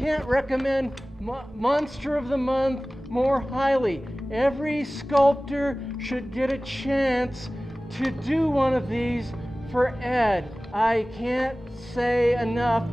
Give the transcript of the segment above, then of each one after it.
can't recommend Mo- Monster of the Month more highly. Every sculptor should get a chance to do one of these for Ed. I can't say enough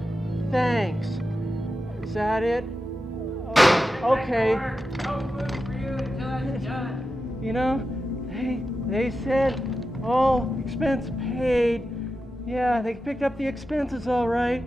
thanks. Is that it? Oh, okay. You know, they they said all expense paid. Yeah, they picked up the expenses all right.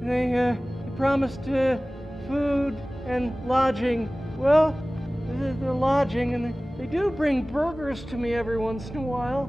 They, uh, promised uh, food and lodging. Well, the, the lodging, and they, they do bring burgers to me every once in a while.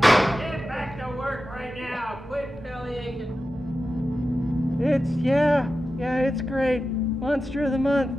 Get back to work right now. Quit belly aching. It's yeah, yeah, it's great. Monster of the month.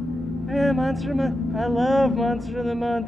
Yeah, Monster of the month. I love Monster of the month.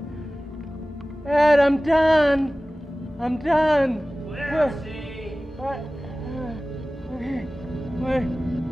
Ed, I'm done. I'm done. We'll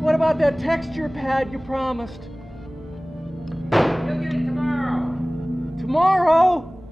what about that texture pad you promised? You'll get it tomorrow. Tomorrow?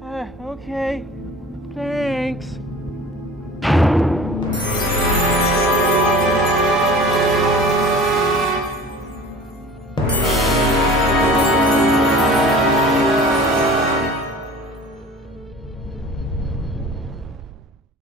Uh, okay. Thanks.